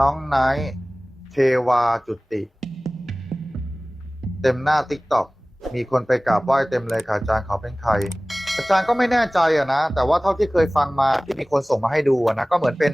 น้องไนท์เทวาจุติ เต็มหน้าติ๊กต็อกมีคนไปกราบไหว้เต็มเลยค่ะอาจารย์เขาเป็นใคร อาจารย์ก็ไม่แน่ใจอะนะ แต่ว่าเท่าที่เคยฟังมาที่มีคนส่งมาให้ดูอะนะก็เหมือนเป็น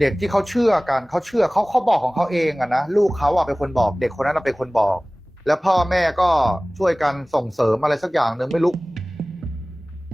เด็กที่เขาเชื่อกันเขาเชื่อเขาเขาบอกของเขาเองอะนะลูกเขาอะเป็นคนบอกเด็กคนนั้นเป็นคนบอก แล้วพ่อแม่ก็ช่วยกันส่งเสริมอะไรสักอย่างหนึ่งไม่รู้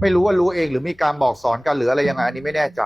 ไม่รู้ว่ารู้เองหรือมีการบอกสอนกันหรืออะไรยังไงอันนี้ไม่แน่ใจ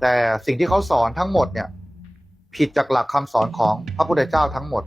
แต่สิ่งที่เขาสอนทั้งหมดเนี่ย ผิดจากหลักคำสอนของพระพุทธเจ้าทั้งหมด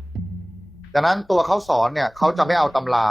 ดังนั้นตัวเขาสอนเนี่ยเขาจะไม่เอาตำรา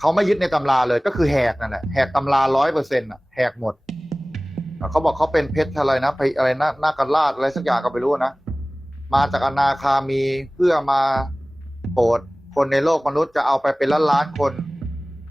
เขาไม่ยึดในตำราเลยก็คือแหกนั่นแหละแหกตำราร้อยเปอร์เซ็นต์อะแหกหมดเขาบอกเขาเป็นเพชรอะไรนะไปอะไรนะนาคราชอะไรสักอย่างก็ไม่รู้นะมาจากอนาคามีเพื่อมาโปรดคนในโลกมนุษย์จะเอาไปเป็นล้านล้านคน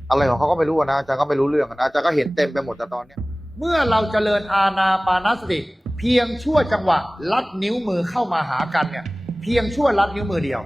อะไรของเขาก็ไม่รู้นะอาจารย์ก็ไม่รู้เรื่องนะอาจารย์ก็เห็นเต็มไปหมดแต่ตอนเนี้ย เมื่อเราเจริญอาณาปานสติ เพียงชั่วจังหวะลัดนิ้วมือเข้ามาหากันเนี่ย เพียงชั่วลัดนิ้วมือเดียว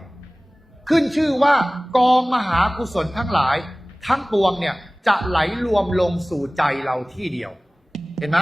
ขึ้นชื่อว่ากองมหากุศลทั้งหลาย ทั้งปวงเนี่ยจะไหลรวมลงสู่ใจเราที่เดียว เห็นไหม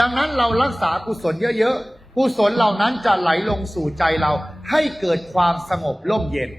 ดังนั้นเรารักษากุศลเยอะๆกุศลเหล่านั้นจะไหลลงสู่ใจเรา ให้เกิดความสงบร่มเย็น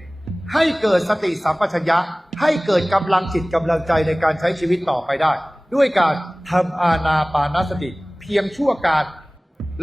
ให้เกิดสติสัมปชัญญะให้เกิดกำลังจิตกำลังใจในการใช้ชีวิตต่อไปได้ ด้วยการทำอาณาปานสติ เพียงชั่วการ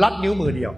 ลัดนิ้วมือเดียว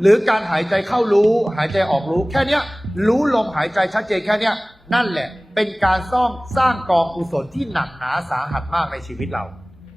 หรือการหายใจเข้ารู้หายใจออกรู้ แค่นี้รู้ลมหายใจชัดเจนแค่นี้นั่นแหละ เป็นการสร้างสร้างกองกุศลที่หนักหนาสาหัสมากในชีวิตเรา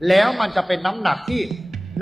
แล้วมันจะเป็นน้ำหนักที่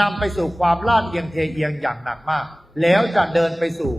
นำไปสู่ความลาดเอียงเทเอียงอย่างหนักมาก แล้วจะเดินไปสู่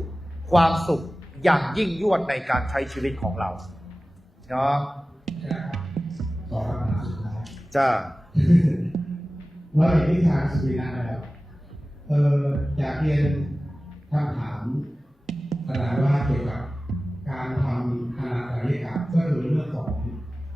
ความสุขอย่างยิ่งยวดในการใช้ชีวิตของเราเนาะจ้า ว่าเห็นทิศทางสุรินาแล้วเอออยากเรียนคำถามปัญหาว่าเกี่ยวกับการทำอนาตาริกรรมก็คือเรื่องของ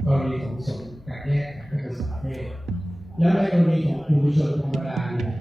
กรณีของสงฆ์แตกแยกก็คือสาเพศแล้วในกรณีของผู้ชนธรรมดาเนี่ย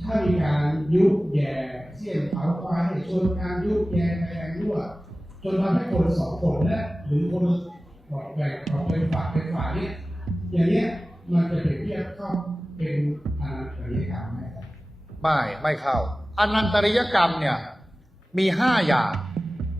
ถ้ามีการยุบแย่เสี่ยงเผาควายชนการยุบแย่แทงรั่วจนทำให้คนสองคนและหรือคนบอกแบ่งออกเป็นฝ่ายเป็นฝ่ายเนี่ยอย่างเนี้ย มันจะเปรียบเทียบเข้าเป็นอนาตริยกรรมไหมครับไม่ไม่เข้าอนันตริยกรรมเนี่ยมีห้าอย่าง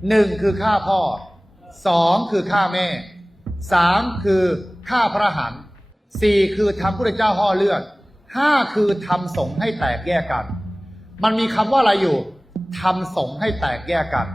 หนึ่งคือฆ่าพ่อสองคือฆ่าแม่สามคือฆ่าพระหันสี่คือทำพระเจ้าห่อเลือดห้าคือทำสงให้แตกแยกกัน มันมีคำว่าอะไรอยู่ทำสงให้แตกแยกกัน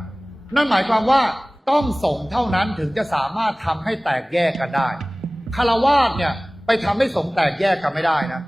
นั่นหมายความว่าต้องสงเท่านั้นถึงจะสามารถทำให้แตกแยกกันได้คารวาสเนี่ย ไปทำให้สงแตกแยกกันไม่ได้นะ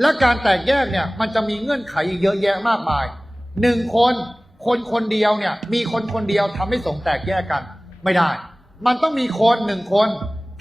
และการแตกแยกเนี่ยมันจะมีเงื่อนไขเยอะแยะมากมายหนึ่งคนคนคนเดียวเนี่ย มีคนคนเดียวทำให้สงแตกแยกกัน ไม่ได้ มันต้องมีคนหนึ่งคน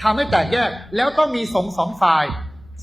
ทำให้แตกแยก แล้วต้องมีสงสองฝ่าย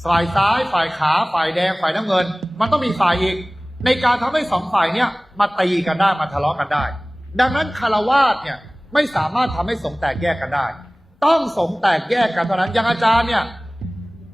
ฝ่ายซ้ายฝ่ายขาฝ่ายแดงฝ่ายน้ำเงิน มันต้องมีฝ่ายอีก ในการทำให้สองฝ่ายเนี่ยมาตีกันได้มาทะเลาะกันได้ ดังนั้นคารวาสเนี่ยไม่สามารถทำให้สงแตกแยกกันได้ ต้องสงแตกแยกกันเท่านั้นอย่างอาจารย์เนี่ย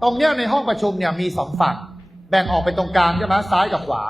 ตรงเนี้ยในห้องประชุมเนี่ยมีสองฝั่ง แบ่งออกเป็นตรงกลางใช่ไหมซ้ายกับขวา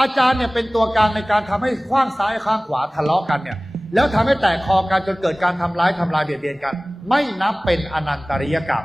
อาจารย์เนี่ยเป็นตัวกลางในการทำให้ข้างซ้ายข้างขวาทะเลาะกันเนี่ยแล้วทำให้แตกคอกันจนเกิดการทำร้ายทำลายเบียดเบียนกัน ไม่นับเป็นอนันตริยกรรม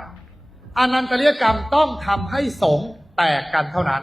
อนันตริยกรรมต้องทำให้สงแตกกันเท่านั้น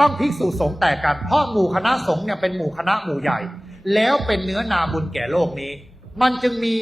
ต้องภิกษุสงฆ์แตกกันเพราะหมู่คณะสงฆ์เนี่ยเป็นหมู่คณะหมู่ใหญ่ แล้วเป็นเนื้อนาบุญแก่โลกนี้ มันจึงมี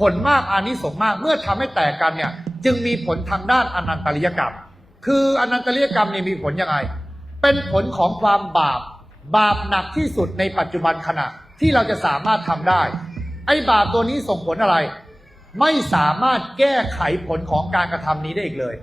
ผลมากอานิสงส์มากเมื่อทำให้แตกกันเนี่ย จึงมีผลทางด้านอนันตริยกรรม คืออนันตริยกรรมนี่มีผลยังไง เป็นผลของความบาป บาปหนักที่สุดในปัจจุบันขณะที่เราจะสามารถทำได้ ไอ้บาปตัวนี้ส่งผลอะไร ไม่สามารถแก้ไขผลของการกระทำนี้ได้อีกเลย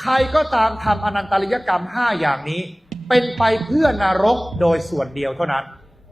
ใครก็ตามทำอนันตริยกรรม 5 อย่างนี้ เป็นไปเพื่อนรกโดยส่วนเดียวเท่านั้น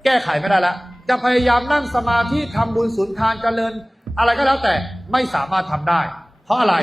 แก้ไขไม่ได้ล้วจะพยายามนั่งสมาธิทำบุญสุนทานเจริญ อะไรก็แล้วแต่ไม่สามารถทำได้ เพราะอะไร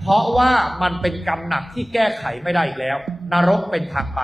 เพราะว่ามันเป็นกรรมหนักที่แก้ไขไม่ได้อีกแล้ว นรกเป็นทางไป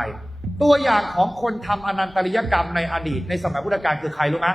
ตัวอย่างของคนทำอนันตริยกรรมในอดีตในสมัยพุทธกาลคือใครรู้ไหม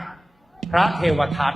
พระเทวทัต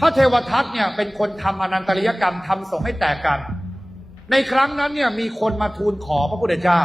พระเทวทัตเนี่ยเป็นคนทำอนันตริยกรรมทำส่งให้แตกกัน ในครั้งนั้นเนี่ยมีคนมาทูลขอพระพุทธเจ้า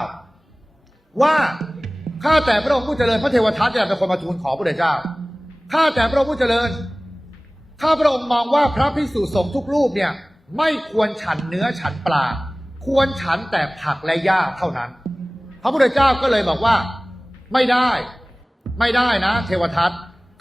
ว่าข้าแต่พระองค์ผู้เจริญพระเทวทัตเนี่ยเป็นคนมาทูลขอพระพุทธเจ้าข้าแต่พระองค์ผู้เจริญข้าพระองค์มองว่าพระภิกษุสงฆ์ทุกรูปเนี่ย ไม่ควรฉันเนื้อฉันปลา ควรฉันแต่ผักและหญ้าเท่านั้น พระพุทธเจ้าก็เลยบอกว่า ไม่ได้ ไม่ได้นะ เทวทัต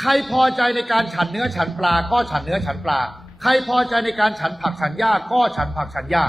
ใครพอใจในการฉันเนื้อฉันปลา ก็ฉันเนื้อฉันปลา ใครพอใจในการฉันผักฉันหญ้าก็ฉันผักฉันหญ้า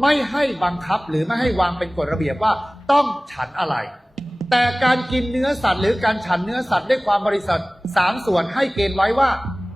ไม่ให้บังคับหรือไม่ให้วางเป็นกฎระเบียบว่าต้องฉันอะไร แต่การกินเนื้อสัตว์ หรือการฉันเนื้อสัตว์ด้วยความบริสุทธิ์สามส่วนให้เกณฑ์ไว้ว่า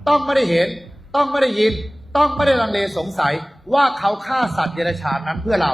ต้องไม่ได้เห็น ต้องไม่ได้ยิน ต้องไม่ได้ลังเลสงสัยว่าเขาฆ่าสัตว์เดรัจฉานนั้นเพื่อเรา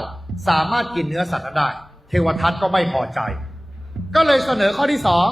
สามารถกินเนื้อสัตว์นั้นได้ เทวทัตก็ไม่พอใจ ก็เลยเสนอข้อที่สอง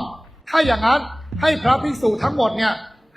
ถ้าอย่างนั้นให้พระภิกษุทั้งหมดเนี่ย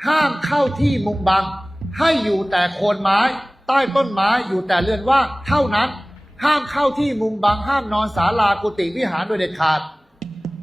ห้ามเข้าที่มุงบัง ให้อยู่แต่โคนไม้ ใต้ต้นไม้อยู่แต่เรือนว่างเท่านั้น ห้ามเข้าที่มุงบัง ห้ามนอนศาลากุฏิวิหารโดยเด็ดขาด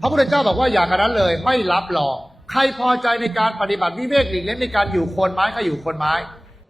พระพุทธเจ้าบอกว่าอย่างนั้นเลยไม่รับรองใครพอใจในการปฏิบัติวิเวกหลีกเล่นในการอยู่โคนไม้ก็อยู่โคนไม้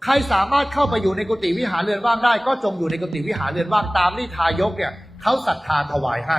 ใครสามารถเข้าไปอยู่ในกุฏิวิหารเรือนว่างได้ ก็จงอยู่ในกุฏิวิหารเรือนว่างตามที่ทายกเนี่ยเขาศรัทธาถวายให้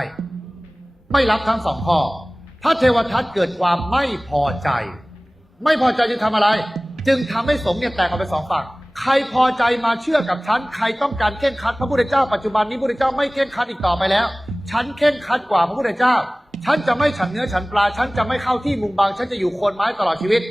ไม่รับทั้งสองข้อพระเทวทัตเกิดความไม่พอใจ ไม่พอใจจึงทำอะไร จึงทำให้สงฆ์เนี่ยแตกออกเป็นสองฝั่งใครพอใจมาเชื่อกับฉัน ใครต้องการเข่งคัดพระพุทธเจ้าปัจจุบันนี้พระพุทธเจ้าไม่เข่งคัดอีกต่อไปแล้ว ฉันเข่งคัดกว่าพระพุทธเจ้า ฉันจะไม่ฉันเนื้อฉันปลา ฉันจะไม่เข้าที่มุงบาง ฉันจะอยู่โคนไม้ตลอดชีวิต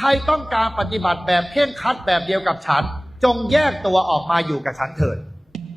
ใครต้องการปฏิบัติแบบเข่งคัดแบบเดียวกับฉัน จงแยกตัวออกมาอยู่กับฉันเถิด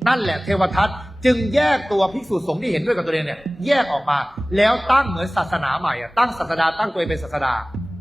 นั่นแหละเทวทัตจึงแยกตัวภิกษุสงฆ์ที่เห็นด้วยกับตัวเองเนี่ยแยกออกมา แล้วตั้งเหมือนศาสนาใหม่อะตั้งศาสดาตั้งตัวเองเป็นศาสดา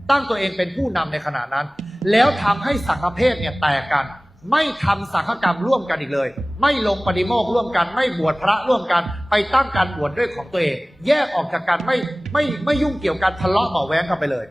ตั้งตัวเองเป็นผู้นำในขณะนั้น แล้วทำให้สังฆเพศเนี่ยแตกกันไม่ทำสังฆกรรมร่วมกันอีกเลย ไม่ลงปฏิโมกร่วมกัน ไม่บวชพระร่วมกัน ไปตั้งการบวชด้วยของตัวเอง แยกออกจากกันไม่ไม่ไม่ยุ่งเกี่ยวกันทะเลาะเบาะแว้งกันไปเลย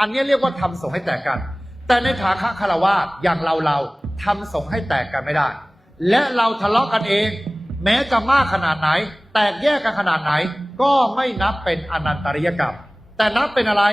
อันนี้เรียกว่าทำสงให้แตกกัน แต่ในฐานะคารวะอย่างเราเราทำสงให้แตกกันไม่ได้ และเราทะเลาะกันเอง แม้จะมากขนาดไหน แตกแยกกันขนาดไหน ก็ไม่นับเป็นอนันตริยกรรม แต่นับเป็นอะไร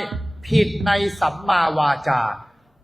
ผิดในสัมมาวาจา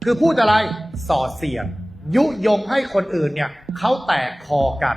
คือพูดอะไรส่อเสียดยุยงให้คนอื่นเนี่ยเขาแตกคอกัน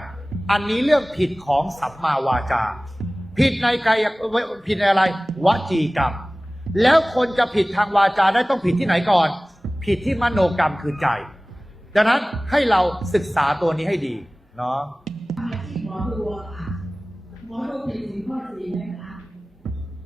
อันนี้เรื่องผิดของสัมมาวาจา ผิดในกายผิดในอะไร วจีกรรม แล้วคนจะผิดทางวาจาได้ต้องผิดที่ไหนก่อน ผิดที่มโนกรรมคือใจ ดังนั้นให้เราศึกษาตัวนี้ให้ดีเนาะอาชีพหมอดูอะค่ะหมอดูผิดศีลข้อสี่ไหมคะ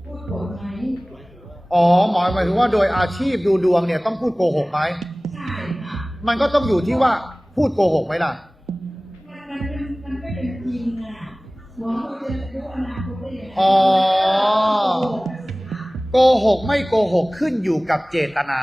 พูดโกรธไหมอ๋อหมายหมายถึงว่าโดยอาชีพดูดวงเนี่ยต้องพูดโกหกไหมใช่ค่ะมันก็ต้องอยู่ที่ว่าพูดโกหกไหมล่ะมันมันมันมันไม่เป็นจริงอะหมอดูจะรู้อนาคตได้ยังไงอ๋อ โกหกไม่โกหกขึ้นอยู่กับเจตนา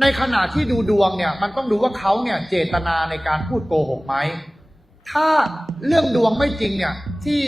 ในขณะที่ดูดวงเนี่ยมันต้องดูว่าเขาเนี่ยเจตนาในการพูดโกหกไหมถ้าเรื่องดวงไม่จริงเนี่ยที่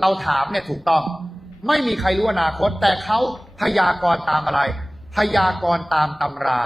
เราถามเนี่ยถูกต้อง ไม่มีใครรู้อนาคต แต่เขาพยากรณ์ตามอะไร พยากรณ์ตามตำรา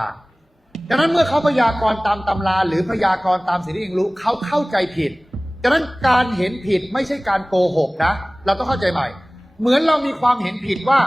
ดังนั้นเมื่อเขาพยากรณ์ตามตำรา หรือพยากรณ์ตามสิ่งที่เองรู้เขาเข้าใจผิดดังนั้นการเห็นผิดไม่ใช่การโกหกนะ เราต้องเข้าใจใหม่ เหมือนเรามีความเห็นผิดว่า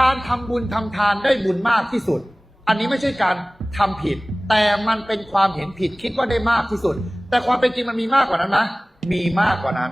การทำบุญทำทานได้บุญมากที่สุด อันนี้ไม่ใช่การทำผิด แต่มันเป็นความเห็นผิดคิดว่าได้มากที่สุด แต่ความเป็นจริงมันมีมากกว่านั้นนะ มีมากกว่านั้น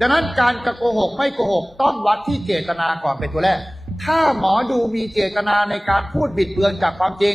ดังนั้นการจะโกหกไม่โกหกต้องวัดที่เจตนาก่อนเป็นตัวแรก ถ้าหมอดูมีเจตนาในการพูดบิดเบือนจากความจริง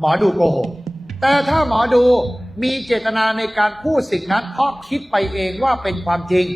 หมอดูโกหก แต่ถ้าหมอดูมีเจตนาในการพูดสิ่งนั้นเพราะคิดไปเองว่าเป็นความจริง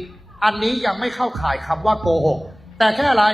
อันนี้ยังไม่เข้าข่ายคำว่าโกหก แต่แค่อะไร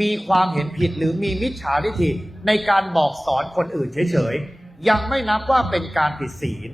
มีความเห็นผิดหรือมีมิจฉาทิฏฐิในการบอกสอนคนอื่นเฉยๆ ยังไม่นับว่าเป็นการผิดศีล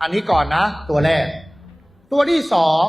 อันนี้ก่อนนะ ตัวแรก ตัวที่สอง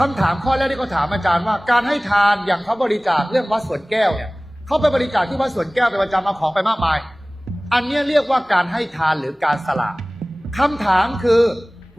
คำถามข้อแรกที่เขาถามอาจารย์ว่า การให้ทานอย่างเขาบริจาคเรื่องวัดสวนแก้วเนี่ยเขาไปบริจาคที่วัดสวนแก้วเป็นประจำเอาของไปมากมาย อันนี้เรียกว่าการให้ทานหรือการสละคำถามคือ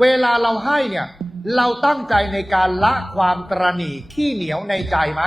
เวลาเราให้เนี่ยเราตั้งใจในการละความตรณีขี้เหนียวในใจไหม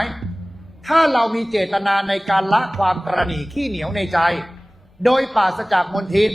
ถ้าเรามีเจตนาในการละความตรณีขี้เหนียวในใจ โดยปราศจากมนทิน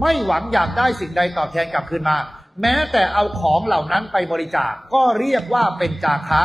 ไม่หวังอยากได้สิ่งใดตอบแทนกลับคืนมา แม้แต่เอาของเหล่านั้นไปบริจาคก็เรียกว่าเป็นจาคะ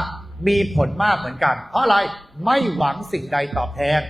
มีผลมากเหมือนกัน เพราะอะไรไม่หวังสิ่งใดตอบแทน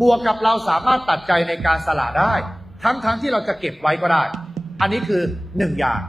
บวกกับเราสามารถตัดใจในการสละได้ ทั้งๆทที่เราจะเก็บไว้ก็ได้ อันนี้คือหนึ่งอย่าง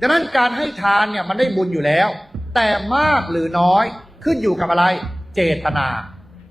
ดังนั้นการให้ทานเนี่ยมันได้บุญอยู่แล้ว แต่มากหรือน้อยขึ้นอยู่กับอะไร เจตนา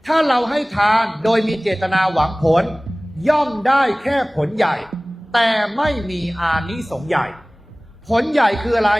ถ้าเราให้ทานโดยมีเจตนาหวังผล ย่อมได้แค่ผลใหญ่ แต่ไม่มีอานิสงส์ใหญ่ ผลใหญ่คืออะไร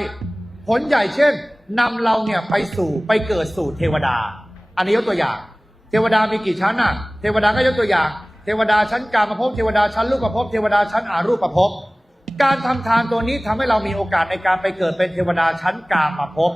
ผลใหญ่เช่นนำเราเนี่ยไปสู่ไปเกิดสู่เทวดา อันนี้ยกตัวอย่าง เทวดามีกี่ชั้นน่ะ เทวดาก็ยกตัวอย่าง เทวดาชั้นกามภพบเทวดาชั้นรูกปภพบเทวดาชั้นอารูปภพบการทำทานตัวนี้ทำให้เรามีโอกาสในการไปเกิดเป็นเทวดาชั้นกามภพบ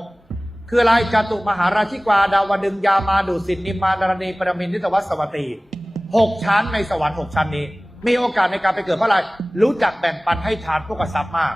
คืออะไรจตุมหาราชิกวาดาวดึงยามาดุสิตนิมานารณีปรมินทิตวัสสวัตตีหกชั้นในสวรรค์หกชั้นนี้ มีโอกาสในการไปเกิดเพราะอะไรรู้จักแบ่งปันให้ทานพวกกษัตริย์มาก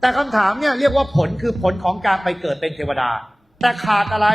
แต่คำถามเนี่ยเรียกว่าผลคือผลของการไปเกิดเป็นเทวดา แต่ขาดอะไร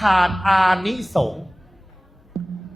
ขาดอานิสงส์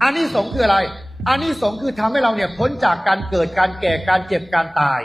อานิสงส์คืออะไรอานิสงส์คือทำให้เราเนี่ยพ้นจากการเกิดการแก่การเจ็บการตาย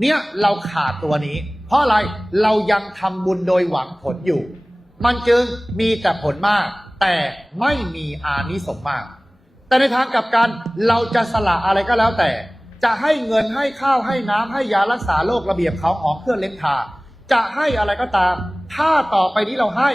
เนี่ยเราขาดตัวนี้ เพราะอะไรเรายังทำบุญโดยหวังผลอยู่ มันจึงมีแต่ผลมาก แต่ไม่มีอานิสงส์มาก แต่ในทางกลับกันเราจะสละอะไรก็แล้วแต่ จะให้เงินให้ข้าวให้น้ำให้ยารักษาโรคระเบียบเขาหอมเครื่องเล็บทาจะให้อะไรก็ตาม ถ้าต่อไปนี้เราให้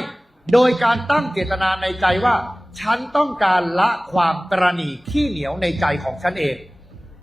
โดยการตั้งเจตนาในใจว่า ฉันต้องการละความตรณีขี้เหนียวในใจของฉันเอง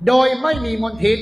โดยไม่มีมนทิน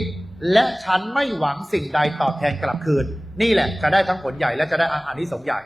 และฉันไม่หวังสิ่งใดตอบแทนกลับคืน นี่แหละจะได้ทั้งผลใหญ่และจะได้อานิสงส์ใหญ่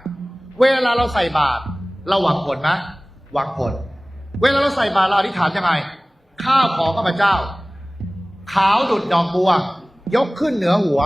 เวลาเราใส่บาตรเราหวังผลไหมหวังผล เวลาเราใส่บาตรเราอธิษฐานยังไง ข้าวของข้าพเจ้า ขาวดุดดอกบัว ยกขึ้นเหนือหัว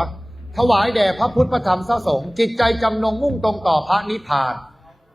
ถวายแด่พระพุทธพระธรรมพระสงฆ์จิตใจจำนงมุ่งตรงต่อพระนิพพาน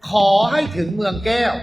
ขอให้ถึงเมืองแก้ว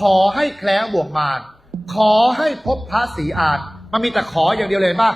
ขอให้แคล้วบวกมารขอให้พบพระศรีอานมันมีแต่ขออย่างเดียวเลยป่ะ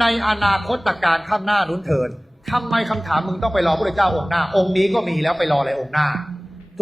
ในอนาคตการข้ามหน้านุนเถินทำไมคำถามมึงต้องไปรอพระเจ้าองค์หน้า องค์นี้ก็มีแล้วไปรออะไรองค์หน้า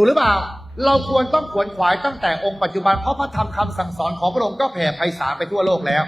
ถูกหรือเปล่า เราควรต้องขวนขวายตั้งแต่องค์ปัจจุบันเพราะพระธรรมคำสั่งสอนของพระองค์ก็แผ่ไพศาลไปทั่วโลกแล้ว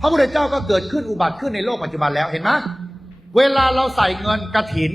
พระพุทธเจ้าก็เกิดขึ้นอุบัติขึ้นในโลกปัจจุบันแล้วเห็นไหมเวลาเราใส่เงินกระถิน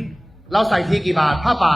เราใส่ทีกี่บาทผ้าป่า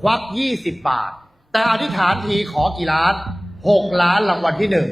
ควักยี่สิบบาท แต่อธิษฐานทีขอกี่ล้านหกล้านรางวัลที่หนึ่ง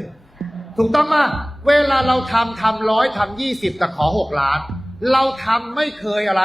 ถูกต้องมากเวลาเราทำทำร้อยทำยี่สิบแต่ขอหกล้าน เราทำไม่เคยอะไร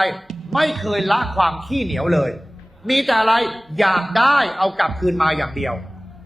ไม่เคยละความขี้เหนียวเลย มีแต่อะไรอยากได้เอากลับคืนมาอย่างเดียว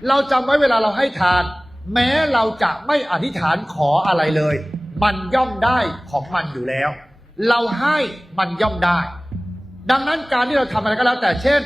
เราจำไว้เวลาเราให้ทาน แม้เราจะไม่อธิษฐานขออะไรเลย มันย่อมได้ของมันอยู่แล้ว เราให้มันย่อมได้ ดังนั้นการที่เราทำอะไรก็แล้วแต่เช่น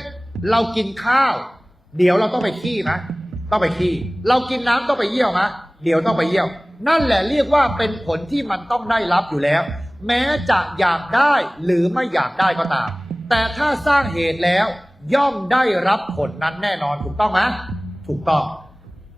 เรากินข้าว เดี๋ยวเราต้องไปขี้นะต้องไปขี้เรากินน้ำต้องไปเยี่ยวนะเดี๋ยวต้องไปเยี่ยว นั่นแหละเรียกว่าเป็นผลที่มันต้องได้รับอยู่แล้ว แม้จะอยากได้หรือไม่อยากได้ก็ตาม แต่ถ้าสร้างเหตุแล้วย่อมได้รับผลนั้นแน่นอนถูกต้องไหมถูกต้อง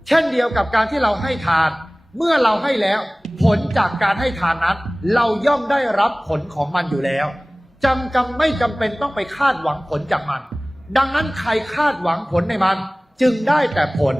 เช่นเดียวกับการที่เราให้ทาน เมื่อเราให้แล้ว ผลจากการให้ทานนั้น เราย่อมได้รับผลของมันอยู่แล้วจำจำไม่จำเป็นต้องไปคาดหวังผลจากมัน ดังนั้นใครคาดหวังผลในมัน จึงได้แต่ผล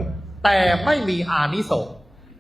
แต่ไม่มีอานิสงส์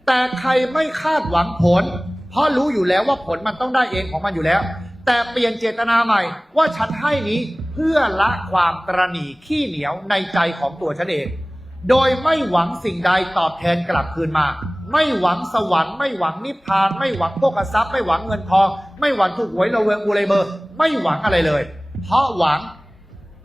แต่ใครไม่คาดหวังผล เพราะรู้อยู่แล้วว่าผลมันต้องได้เองของมันอยู่แล้ว แต่เปลี่ยนเจตนาใหม่ ว่าฉันให้นี้เพื่อละความตรณีขี้เหนียวในใจของตัวฉันเอง โดยไม่หวังสิ่งใดตอบแทนกลับคืนมา ไม่หวังสวรรค์ไม่หวังนิพพาน ไม่หวังโภคทรัพย์ไม่หวังเงินทอง ไม่หวังถูกหวยระเวงบูไรเบอร์ ไม่หวังอะไรเลย เพราะหวัง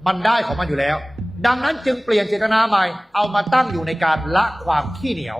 มันได้ของมันอยู่แล้ว ดังนั้นจึงเปลี่ยนเจตนาใหม่ เอามาตั้งอยู่ในการละความขี้เหนียว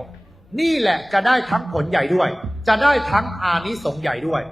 นี่แหละจะได้ทั้งผลใหญ่ด้วย จะได้ทั้งอานิสงส์ใหญ่ด้วย